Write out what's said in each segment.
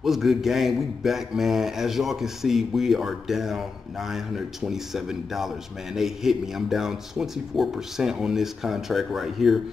What's good, gang? We back, man. As y'all can see, we are down $927, man. They hit me. I'm down 24% on this contract right here.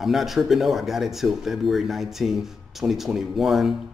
I'm not tripping though. I got it till February 19th, 2021.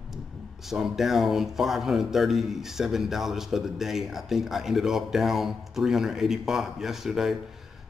So I'm down $537 for the day. I think I ended off down 385 yesterday.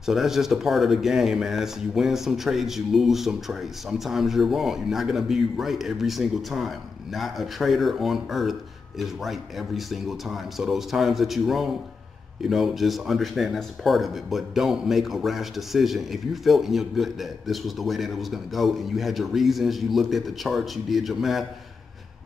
So that's just a part of the game, man. So you win some trades, you lose some trades. Sometimes you're wrong. You're not going to be right every single time. Not a trader on earth is right every single time. So those times that you're wrong, you know, just understand that's a part of it. But don't make a rash decision. If you felt in your gut that this was the way that it was going to go and you had your reasons, you looked at the charts, you did your math,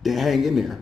then hang in there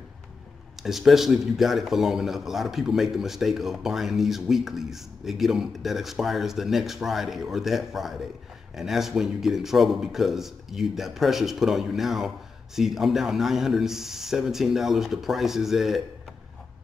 especially if you got it for long enough. A lot of people make the mistake of buying these weeklies. They get them that expires the next Friday or that Friday. And that's when you get in trouble because you that pressure is put on you now. See, I'm down $917. The price is at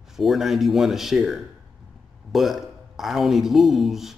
491 a share. But I only lose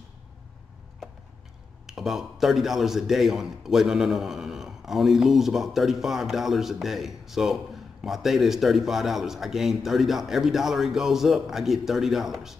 about $30 a day on wait, no, no, no, no, no. I only lose about $35 a day. So my theta is $35. I gain $30. Every dollar it goes up, I get $30.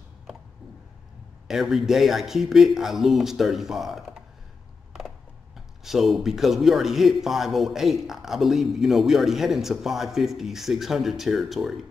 Every day I keep it, I lose 35. So because we already hit 508, I believe, you know, we already head into 550, 600 territory.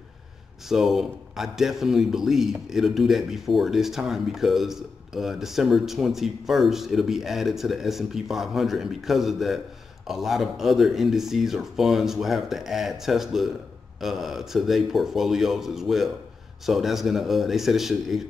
So I definitely believe it'll do that before this time because uh, December 21st, it'll be added to the S&P 500. And because of that, a lot of other indices or funds will have to add Tesla uh, to their portfolios as well. So that's gonna. Uh, they said it should it,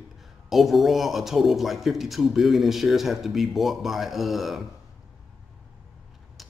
overall a total of like 52 billion in shares have to be bought by. Uh,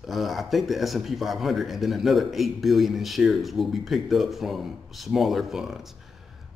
uh, I think the S&P 500, and then another 8 billion in shares will be picked up from smaller funds.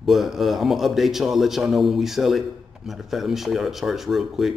But uh, I'm gonna update y'all, let y'all know when we sell it. Matter of fact, let me show y'all the charts real quick.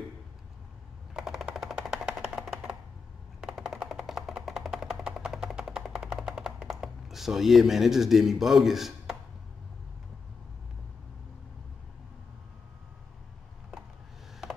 So yeah, man, it just did me bogus.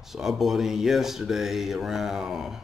So I bought in yesterday around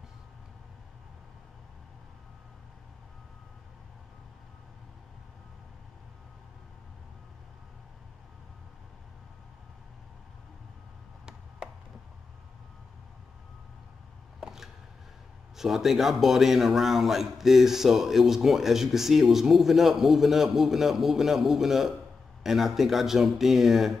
So I think I bought in around like this. So it was going, as you can see, it was moving up, moving up, moving up, moving up, moving up. And I think I jumped in.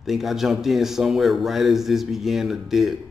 I think I jumped in somewhere right as this began to dip.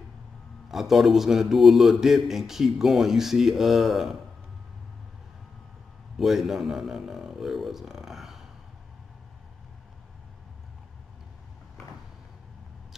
I thought it was going to do a little dip and keep going. You see, uh, wait, no, no, no, no. Where was I?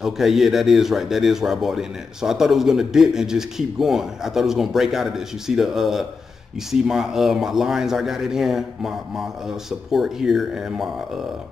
Okay, yeah, that is right. That is where I bought in at. So I thought it was gonna dip and just keep going. I thought it was gonna break out of this. You see the, uh, you see my uh, my lines I got it in, my my uh, support here and my uh,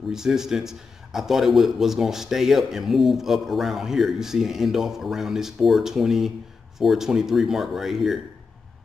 resistance. I thought it was gonna stay up and move up around here. You see an end off around this 420, 423 mark right here.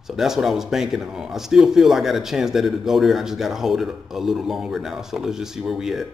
So that's what I was banking on. I still feel I got a chance that it'll go there. I just gotta hold it a, a little longer now. So let's just see where we at.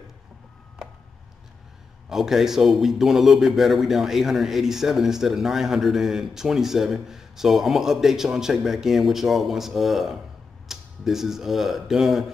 Okay, so we doing a little bit better. We down 887 instead of 927. So I'm gonna update y'all and check back in with y'all once uh this is uh done.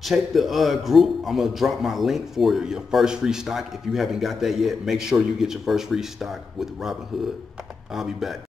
Check the uh, group. I'm gonna drop my link for your first free stock. If you haven't got that yet, make sure you get your first free stock with Robinhood. I'll be back.